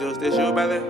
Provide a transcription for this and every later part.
Juce, this you, brother?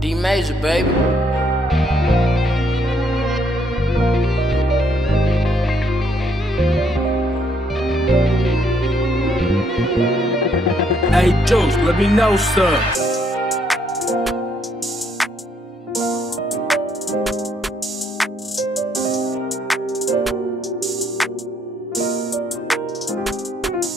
D Major, baby. Hey Juce, let me know, sir.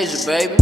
Major, baby.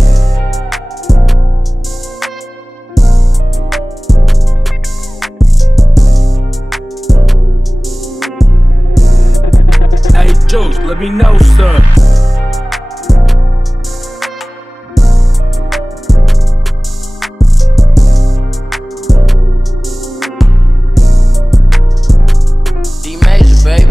Let me know, sir.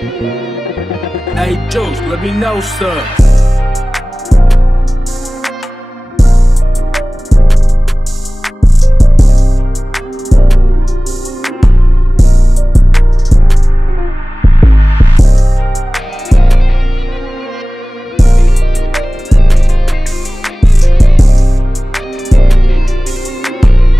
Hey Juce, let me know, sir.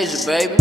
Major, baby.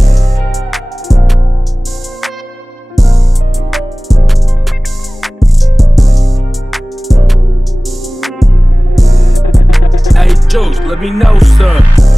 Hey Juce, let me know, sir.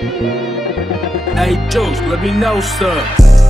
Hey Juce, let me know, sir.